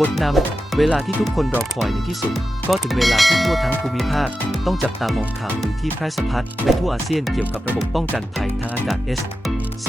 บทนำเวลาที่ทุกคนรอคอยในที่สุด ก็ถึงเวลาที่ทั่วทั้งภูมิภาค ต้องจับตามองข่าวหรือที่แพร่สะพัดไปทั่วอาเซียนเกี่ยวกับระบบป้องกันภัยทางอากาศ S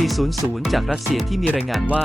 400 จากรัสเซียที่มีรายงานว่า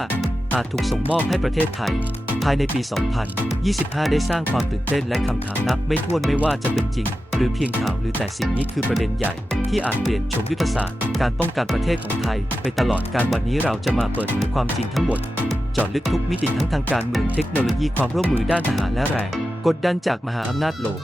อาจถูกส่งมอบให้ประเทศไทย ภายในปี 2025 ได้สร้างความตื่นเต้นและคำถามนับไม่ถ้วนไม่ว่าจะเป็นจริง หรือเพียงข่าวหรือแต่สิ่งนี้คือประเด็นใหญ่ ที่อาจเปลี่ยนชมยุทธศาสตร์ การป้องกันประเทศของไทย ไปตลอดการวันนี้เราจะมาเปิดเผยความจริงทั้งหมด จาะลึกทุกมิติทั้งทางการเมืองเทคโนโลยีความร่วมมือด้านทหารและแรง กดดันจากมหาอำนาจโลก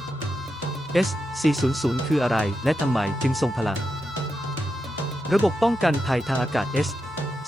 S 400 คืออะไรและทำไมจึงทรงพลัง ระบบป้องกันภัยทางอากาศ S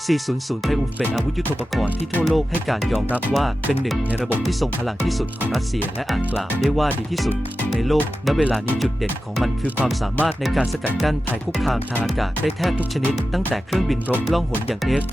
400ไทอูฟเป็นอาวุธยุทโธปกรณ์ที่ทั่วโลกให้การยอมรับว่าเป็นหนึ่งในระบบที่ทรงพลังที่สุดของรัสเซียและอาจกล่าวได้ว่าดีที่สุด ในโลก ณ เวลานี้จุดเด่นของมันคือความสามารถในการสกัดกั้นภัยคุกคามทางอากาศได้แทบทุกชนิด ตั้งแต่เครื่องบินรบล่องหนอย่าง F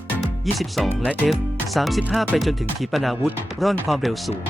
22 และ F 35 ไปจนถึงขีปนาวุธ ร่อนความเร็วสูง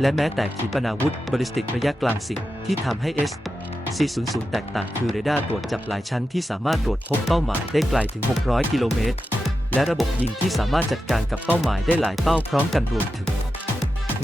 และแม้แต่ขีปนาวุธบอลิสติกระยะกลางสิ่งที่ทำให้ S 400 แตกต่างคือเรดาร์ตรวจจับหลายชั้นที่สามารถตรวจพบเป้าหมายได้ไกลถึง 600 กิโลเมตร และระบบยิงที่สามารถจัดการกับเป้าหมายได้หลายเป้าพร้อมกันรวมถึง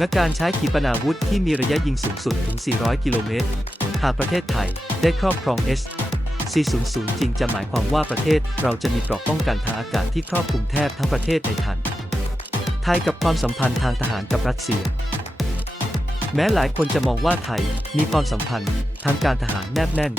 งการใช้ขีปนาวุธที่มีระยะยิงสูงสุดถึง 400 กิโลเมตร หากประเทศไทยได้ครอบครอง S 400 จริงจะหมายความว่าประเทศเราจะมีเกราะป้องกันทางอากาศที่ครอบคลุมแทบทั้งประเทศในทัน ไทยกับความสัมพันธ์ทางทหารกับรัสเซีย แม้หลายคนจะมองว่าไทยมีความสัมพันธ์ทางการทหารแนบแน่น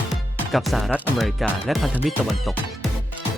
กับสหรัฐอเมริกาและพันธมิตรตะวันตก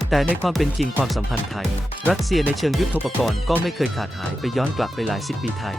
แต่ในความเป็นจริงความสัมพันธ์ไทย รัสเซียในเชิงยุทธปกรณ์ก็ไม่เคยขาดหายไปย้อนกลับไปหลายสิบปีไทย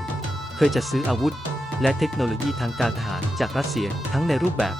เคยจะซื้ออาวุธ และเทคโนโลยีทางการทหารจากรัสเซียทั้งในรูปแบบ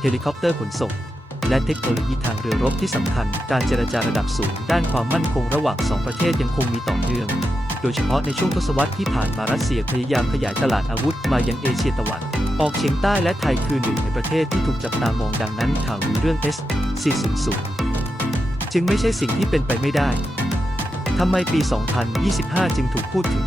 เฮลิคอปเตอร์ขนส่งและเทคโนโลยีทางเรือรบที่สำคัญ การเจรจาระดับสูง ด้านความมั่นคงระหว่างสองประเทศยังคงมีต่อเนื่อง โดยเฉพาะในช่วงทศวรรษที่ผ่านมารัสเซียพยายามขยายตลาดอาวุธมายังเอเชียตะวัน ออกเฉียงใต้และไทยคือหนึ่งในประเทศที่ถูกจับตามองดังนั้นข่าวลือเรื่อง S 400 จึงไม่ใช่สิ่งที่เป็นไปไม่ได้ทำไมปี 2025 จึงถูกพูดถึง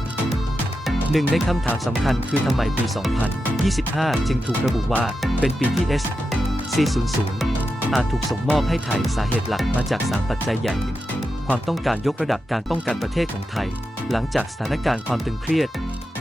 หนึ่งในคำถามสำคัญคือทำไมปี 2025 จึงถูกระบุว่าเป็นปีที่ S 400 อาจถูกส่งมอบให้ไทยสาเหตุหลักมาจาก 3 ปัจจัยใหญ่ ความต้องการยกระดับการป้องกันประเทศของไทย หลังจากสถานการณ์ความตึงเครียด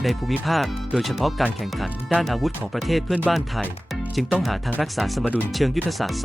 ในภูมิภาค โดยเฉพาะการแข่งขันด้านอาวุธของประเทศเพื่อนบ้านไทย จึงต้องหาทางรักษาสมดุลเชิงยุทธศาสตร์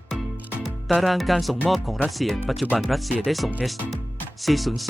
2 ตารางการส่งมอบของรัสเซีย ปัจจุบันรัสเซียได้ส่ง S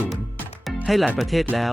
400 ให้หลายประเทศแล้ว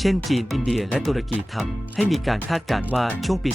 เช่น จีน อินเดีย และตุรกีทำให้มีการคาดการณ์ว่าช่วงปี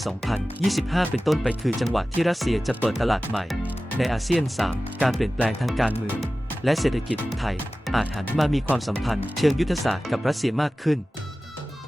2025 เป็นต้นไปคือจังหวะที่รัสเซียจะเปิดตลาดใหม่ ในอาเซียน 3 การเปลี่ยนแปลงทางการเมือง และเศรษฐกิจไทย อาจหันมามีความสัมพันธ์เชิงยุทธศาสตร์กับรัสเซียมากขึ้น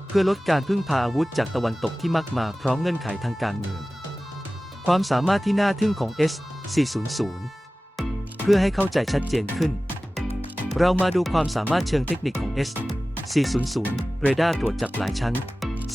เพื่อลดการพึ่งพาอาวุธจากตะวันตกที่มักมาพร้อมเงื่อนไขทางการเมือง ความสามารถที่น่าทึ่งของ S 400 เพื่อให้เข้าใจชัดเจนขึ้น เรามาดูความสามารถเชิงเทคนิคของ S 400 เรดาร์ตรวจจับหลายชั้น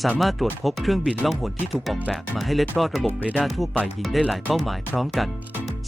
สามารถตรวจพบเครื่องบินล่องหนที่ถูกออกแบบมาให้เล็ดรอดระบบเรดาร์ทั่วไปยิงได้หลายเป้าหมายพร้อมกัน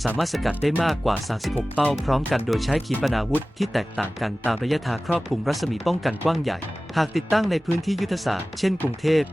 สามารถสกัดได้มากกว่า 36 เป้าพร้อมกันโดยใช้ขีปนาวุธที่แตกต่างกันตามระยะทางครอบคลุมรัศมีป้องกันกว้างใหญ่ หากติดตั้งในพื้นที่ยุทธศาสตร์เช่นกรุงเทพ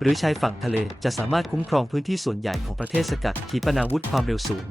หรือชายฝั่งทะเลจะสามารถคุ้มครองพื้นที่ส่วนใหญ่ของประเทศสกัดขีปนาวุธความเร็วสูง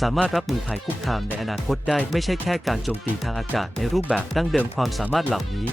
สามารถรับมือภัยคุกคามในอนาคตได้ไม่ใช่แค่การโจมตีทางอากาศในรูปแบบดั้งเดิมความสามารถเหล่านี้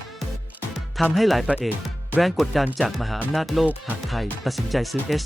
ทำให้หลายประเทศแรงกดดันจากมหาอำนาจโลกหากไทยตัดสินใจซื้อ S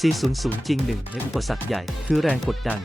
400จริงหนึ่งในอุปสรรคใหญ่คือแรงกดดัน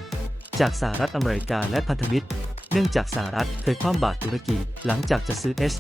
จากสหรัฐอเมริกาและพันธมิตร เนื่องจากสหรัฐเคยคว่ำบาตรตุรกีหลังจากจะซื้อ S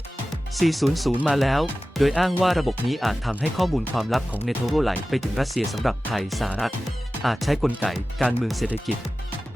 400 มาแล้ว โดยอ้างว่าระบบนี้อาจทำให้ข้อมูลความลับของเนโทโรไหลไปถึงรัสเซียสำหรับไทยสหรัฐ อาจใช้กลไกการเมืองเศรษฐกิจ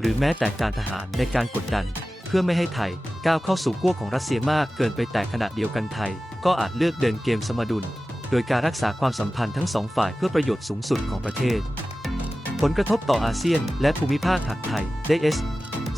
หรือแม้แต่การทหารในการกดดัน เพื่อไม่ให้ไทยก้าวเข้าสู่ขั้วของรัสเซียมากเกินไปแต่ขณะเดียวกันไทย ก็อาจเลือกเดินเกมสมดุล โดยการรักษาความสัมพันธ์ทั้งสองฝ่ายเพื่อประโยชน์สูงสุดของประเทศ ผลกระทบต่ออาเซียน และภูมิภาคหากไทยได้ S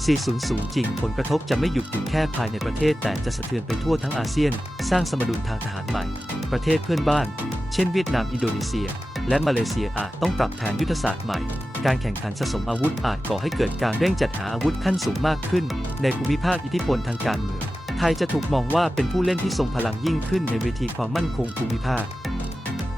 400 จริง ผลกระทบจะไม่หยุดอยู่แค่ภายในประเทศแต่จะสะเทือนไปทั่วทั้งอาเซียน สร้างสมดุลทางทหารใหม่ ประเทศเพื่อนบ้าน เช่นเวียดนามอินโดนีเซีย และมาเลเซียอาจต้องปรับแผนยุทธศาสตร์ใหม่ การแข่งขันสะสมอาวุธอาจก่อให้เกิดการเร่งจัดหาอาวุธขั้นสูงมากขึ้น ในภูมิภาคอิทธิพลทางการเมืองไทยจะถูกมองว่าเป็นผู้เล่นที่ทรงพลังยิ่งขึ้นในเวทีความมั่นคงภูมิภาค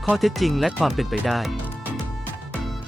ข้อเท็จจริงและความเป็นไปได้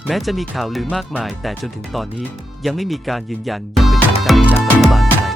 แม้จะมีข่าวลือมากมาย แต่จนถึงตอนนี้ยังไม่มีการยืนยันอย่างเป็นทางการจากรัฐบาลไทย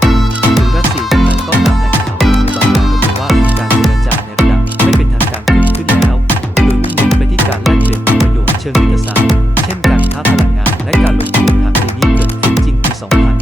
หรือรัสเซียแต่ก็ตามแหล่งข่าวในบางรายระบุว่าการเจรจาในระดับไม่เป็นทางการเกิดขึ้นแล้ว โดยมุ่งเน้นไปที่การแลกเปลี่ยนผลประโยชน์เชิงยุทธศาสตร์เช่นการค้าพลังงานและการลงทุนหากปีนี้เกิดขึ้นจริงปี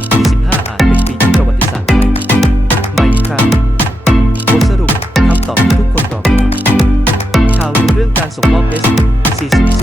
2025 อาจเป็นปีที่ประวัติศาสตร์ไทยมาอีกครั้งบทสรุปคำตอบที่ทุกคนรอคอยข่าวลือเรื่องการส่งมอบ S 4 0